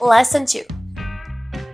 Lesson 2.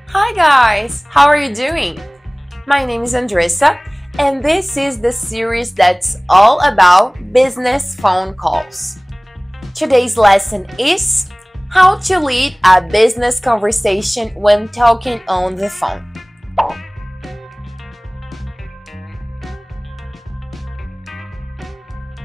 Hi guys, how are you doing? My name is Andressa, and this is the series that's all about business phone calls. Today's lesson is how to lead a business conversation when talking on the phone.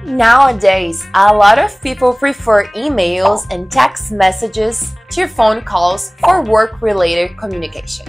Nowadays, a lot of people prefer emails and text messages to phone calls for work related communication.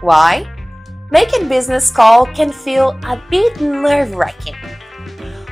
Why? Making business call can feel a bit nerve wracking.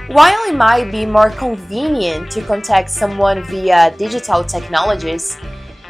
While it might be more convenient to contact someone via digital technologies,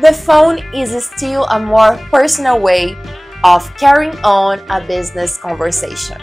the phone is still a more personal way of carrying on a business conversation.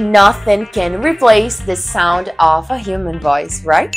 Nothing can replace the sound of a human voice, right?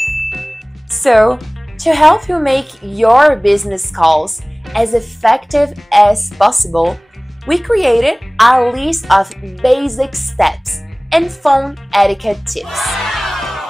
So, to help you make your business calls as effective as possible, we created a list of basic steps and phone etiquette tips.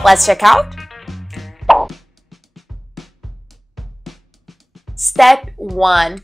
Let's check out. Step 1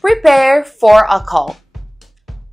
Prepare for a call.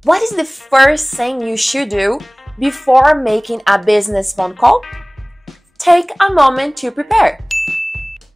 What is the first thing you should do before making a business phone call? Take a moment to prepare.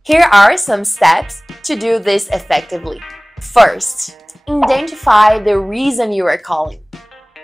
Here are some steps to do this effectively. First, identify the reason you are calling.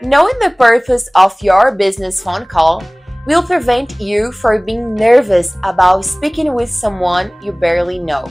Knowing the purpose of your business phone call will prevent you from being nervous about speaking with someone you barely know.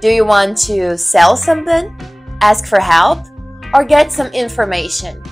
Do you want to sell something, ask for help, or get some information?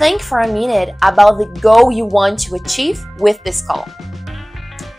Think for a minute about the goal you want to achieve with this call.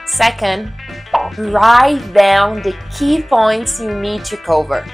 Second, write down the key points you need to cover.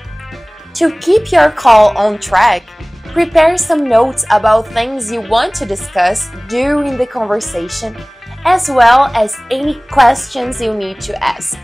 To keep your call on track, prepare some notes about things you want to discuss during the conversation, as well as any questions you need to ask.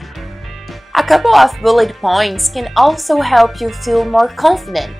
A couple of bullet points can also help you feel more confident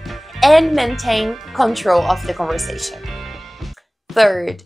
and maintain control of the conversation. Third,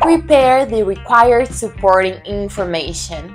prepare the required supporting information.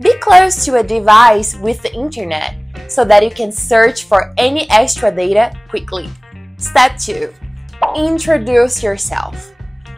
Be close to a device with the internet so that you can search for any extra data quickly. Step 2. Introduce yourself.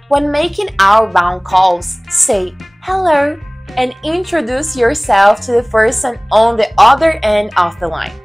When making outbound calls, say hello and introduce yourself to the person on the other end of the line.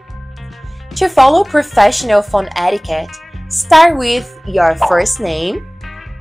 To follow professional phone etiquette, start with your first name,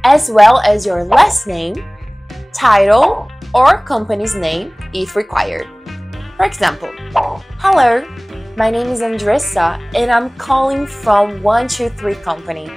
as well as your last name, title, or company's name if required. For example, hello, my name is Andressa and I'm calling from 123 Company.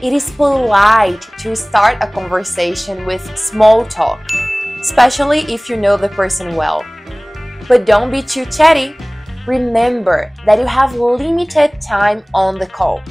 It is polite to start a conversation with small talk, especially if you know the person well. But don't be too chatty. Remember that you have limited time on the call.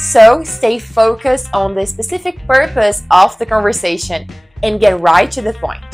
So stay focused on the specific purpose of the conversation and get right to the point.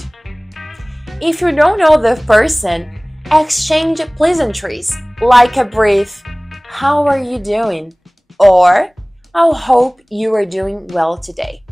If you don't know the person, exchange pleasantries like a brief, How are you doing? or I hope you are doing well today.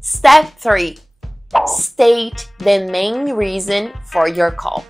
Step 3 State the main reason for your call.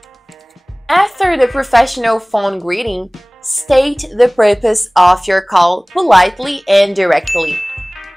After the professional phone greeting, State the purpose of your call politely and directly.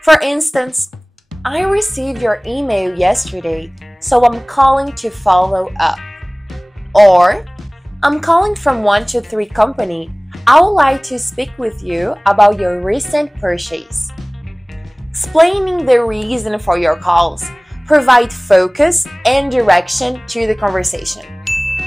For instance, I received your email yesterday, so I'm calling to follow up. Or, I'm calling from 123 Company. I would like to speak with you about your recent purchase. Explaining the reason for your calls provide focus and direction to the conversation.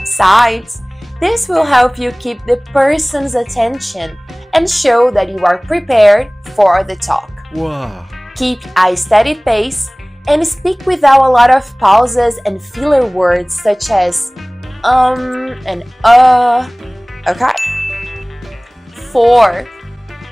Besides, this will help you keep the person's attention and show that you are prepared for the talk. Wow. Keep a steady pace and speak without a lot of pauses and filler words such as um and uh. Okay? 4.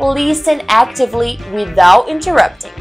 Listen actively without interrupting.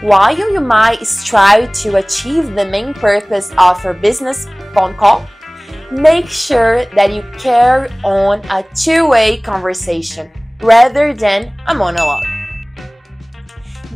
While you might strive to achieve the main purpose of your business phone call, make sure that you carry on a two way conversation rather than a monologue.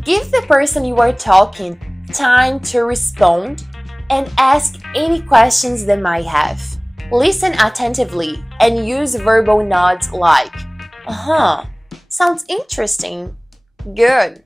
Give the person you are talking time to respond and ask any questions they might have. Listen attentively and use verbal nods like, uh huh, sounds interesting. Good.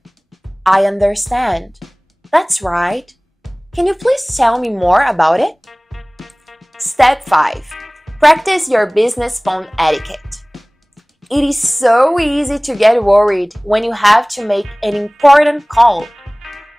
I understand. That's right. Can you please tell me more about it? Step 5 Practice your business phone etiquette. It is so easy to get worried when you have to make an important call.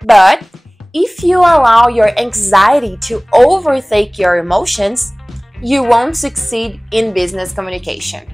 But if you allow your anxiety to overtake your emotions, you won't succeed in business communication.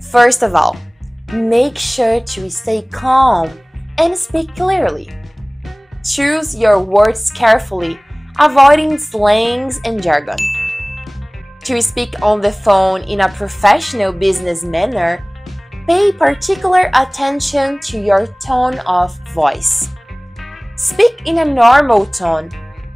First of all, make sure to stay calm and speak clearly. Choose your words carefully, avoiding slangs and jargon. To speak on the phone in a professional business manner, pay particular attention to your tone of voice. Speak in a normal tone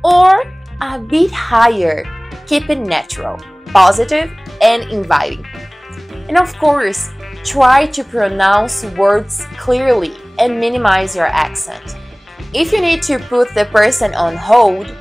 or a bit higher. Keep it natural, positive, and inviting. And of course, try to pronounce words clearly and minimize your accent. If you need to put the person on hold,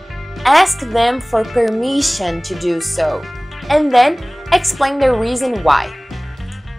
ask them for permission to do so and then explain the reason why.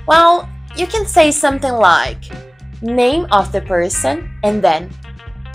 Well, you can say something like, name of the person, and then,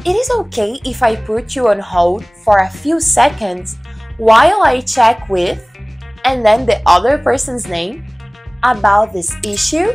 it is okay if I put you on hold for a few seconds while I check with, and then the other person's name about this issue?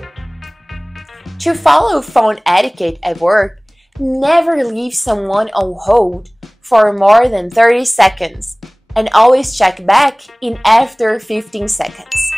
To follow phone etiquette at work, never leave someone on hold for more than 30 seconds and always check back in after 15 seconds.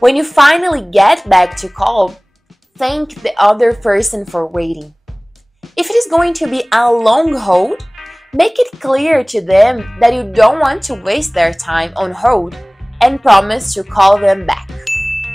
When you finally get back to call, thank the other person for waiting. If it is going to be a long hold, make it clear to them that you don't want to waste their time on hold and promise to call them back.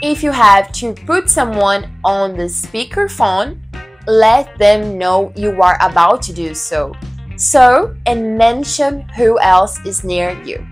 If you have to put someone on the speakerphone, let them know you are about to do so so, and mention who else is near you.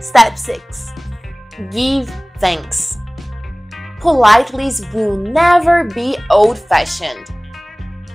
Step 6 Give thanks. Politeness will never be old fashioned.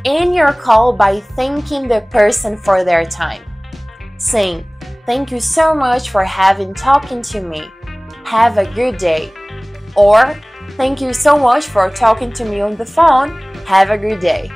End your call by thanking the person for their time. Saying, Thank you so much for having talking to me. Have a good day. Or, Thank you so much for talking to me on the phone. Have a good day.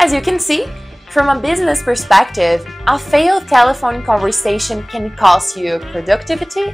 As you can see, from a business perspective, a failed telephone conversation can cost you productivity,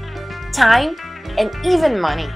time, and even money.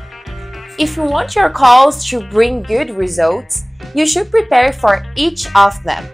If you want your calls to bring good results, you should prepare for each of them.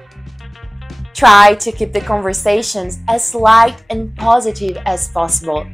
Try to keep the conversations as light and positive as possible.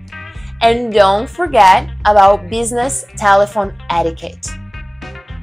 And don't forget about business telephone etiquette.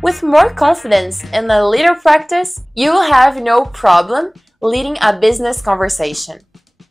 With more confidence and a little practice, you'll have no problem leading a business conversation,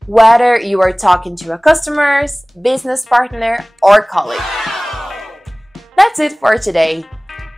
whether you are talking to a customer, business partner, or colleague. That's it for today.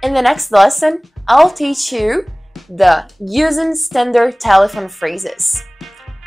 In the next lesson, I'll teach you the using standard telephone phrases.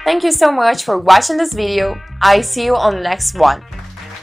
Thank you so much for watching this video. I see you on the next one.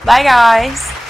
Bye guys!